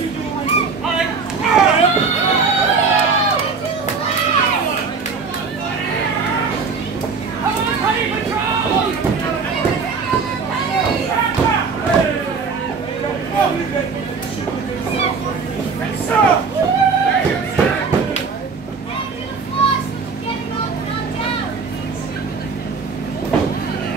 All right.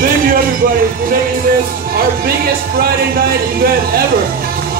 Thank you everybody for making this our biggest Friday night event ever.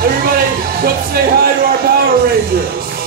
Everybody, come say hi to our Power Rangers.